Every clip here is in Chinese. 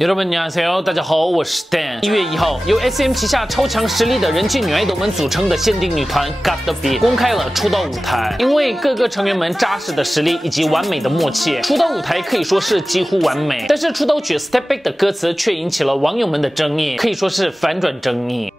여러분안녕하세요，大家好，我是 Dan。一月一号，由 SM 旗下超强实力的人气女爱豆们组成的限定女团 GOT7 公开了出道舞台。因为各个成员们扎实的实力以及完美的默契，出道舞台可以说是几乎完美。但是出道曲 Step Back 的歌词却引起了网友们的争议，可以说是反转争议。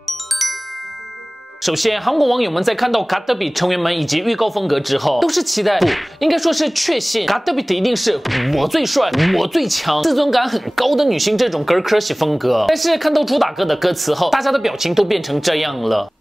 首先，韩国网友们在看到 GOT7 成员们以及预告风格之后，都是期待，不应该说是确信 GOT7 一定是我最帅、我最强、自尊感很高的女星这种 girl crush 风格。但是看到主打歌的歌词后，大家的表情都变成这样了。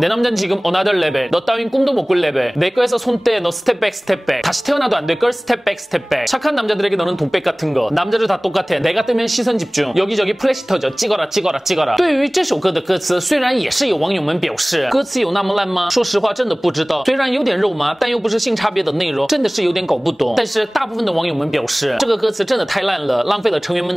내남자는지금어나더레벨너따윈꿈도못꿀레벨내거에서손떼너스텝백스텝백다시태어나도안될걸스텝백스텝백착한남자들에게너는돈백같은거남자들다똑같아내가뜨면시선집중여기저기플래시터져찍어라찍어라찍어라对于这首歌的歌词，虽然也是有网友们表示歌词有那么烂吗？说实话，真的不知道。虽然有点肉麻，但又不是性差别的内容，真的是有点搞不懂。但是大部分的网友们表示，这个歌词真的太烂了，浪费了成员们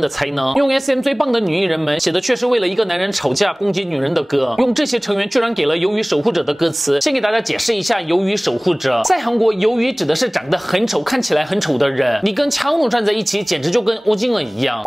的才能。用 SM 最棒的女艺人们写的却是为了一个男人吵架攻击女人的歌，用这些成员居然给了 鱿鱼守护者的歌。词先给大家解释一下，鱿鱼守护者在韩国，鱿鱼指的是长得很丑、看起来很丑的人。你跟强弩站在一起，简直就跟欧金尔一样。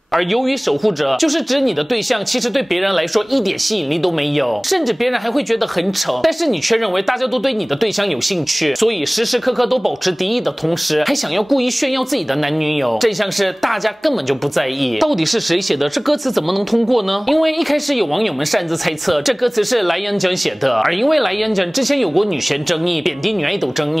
而由于守护者就是指你的对象，其实对别人来说一点吸引力都没有，甚至别人还会觉得很丑，但是你却认为大家都对你的对象有兴趣，所以时时刻刻都保持敌意的同时，还想要故意炫耀自己的男女友。真相是大家根本就不在意，到底是谁写的？这歌词怎么能通过呢？因为一开始有网友们擅自猜测这歌词是莱恩珍写的，而因为莱恩珍之前有过女权争议、贬低女爱豆争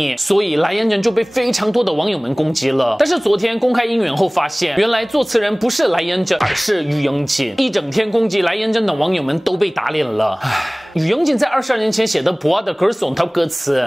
议，所以莱恩珍就被非常多的网友们攻击了。但是昨天公开音源后发现，原来作词人不是莱。莱恩珍，而是于英锦，一整天攻击莱恩珍的网友们都被打脸了。唉，于英锦在二十二年前写的《博阿的 Girls Song》歌词。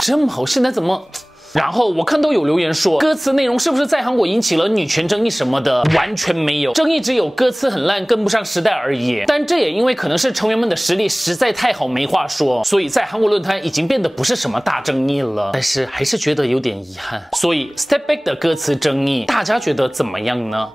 这么好，现在怎么？然后我看都有留言说，歌词内容是不是在韩国引起了女权争议什么的？完全没有，争议只有歌词很烂，跟不上时代而已。但这也因为可能是成员们的实力实在太好，没话说，所以在韩国论坛已经变得不是什么大争议了。但是还是觉得有点遗憾。所以 Step Back 的歌词争议，大家觉得怎么样呢？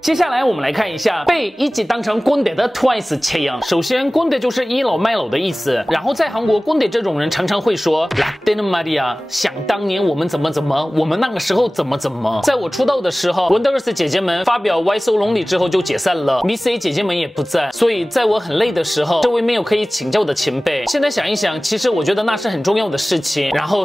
接下来我们来看一下被一级当成公爹的 Twice 切样。首先，公爹就是倚老卖老的意思。然后在韩国，公爹这种人常常会说 La d e n Maria，想当年我们怎么怎么，我们那个时候怎么怎么。在我出道的时候，Wonders 姐姐们发表 Y So Lonely 之后就解散了，Miss A 姐姐们也不在。所以在我很累的时候，这位没有可以请教的前辈，现在想一想，其实我觉得那是很重要的事情。然后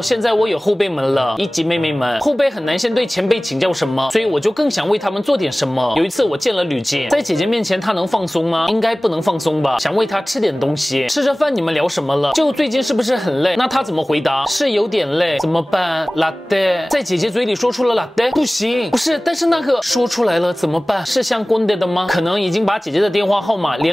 现在我有后辈们了，一级妹妹们，后辈很难先对前辈请教什么，所以我就更想为他们做点什么。有。一次我见了吕姐，在姐姐面前她能放松吗？应该不能放松吧。想喂她吃点东西，吃着饭你们聊什么了？就最近是不是很累？那她怎么回答？是有点累，怎么办？拉的，在姐姐嘴里说出了拉的，不行，不是，但是那个说出来了怎么办？是像公的的吗？可能已经把姐姐的电话号码、联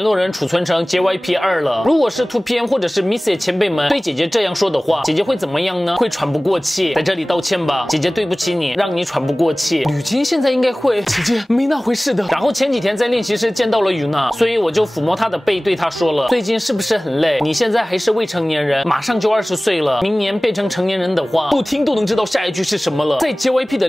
络人储存成 JYP 二了。如果是 2PM 或者是 Missy 前辈们对姐姐这样说的话，姐姐会怎么样呢？会喘不过气，在这里道歉吧，姐姐对不起你，让你喘不过气。吕金现在应该会，姐姐没那回事的。然后前几。天在练习室见到了雨娜，所以我就抚摸她的背，对她说了：“最近是不是很累？你现在还是未成年人，马上就二十岁了。明年变成成年人的话，不听都能知道下一句是什么了。”在 JYP 的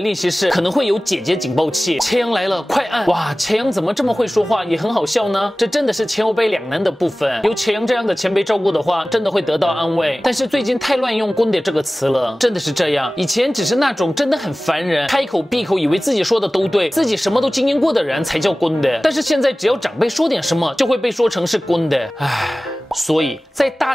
练习室可能会有姐姐警报器，千阳来了，快按！哇，千阳怎么这么会说话，也很好笑呢？这真的是前后辈两难的部分。有千阳这样的前辈照顾的话，真的会得到安慰。但是最近太乱用“公爹”这个词了，真的是这样。以前只是那种真的很烦人，开口闭口以为自己说的都对，自己什么都经验过的人才叫公的。但是现在只要长辈说点什么，就会被说成是公的，唉，所以在大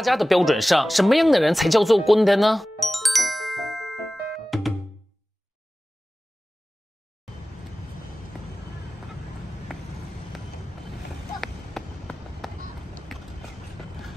家的标准上，什么样的人才叫做公的呢？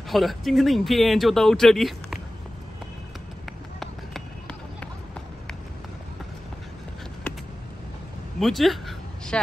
好的，今天的影片就到这里。母鸡是。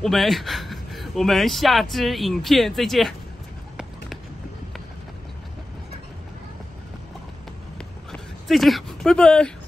我们 我们下支影片再见，再见，拜拜。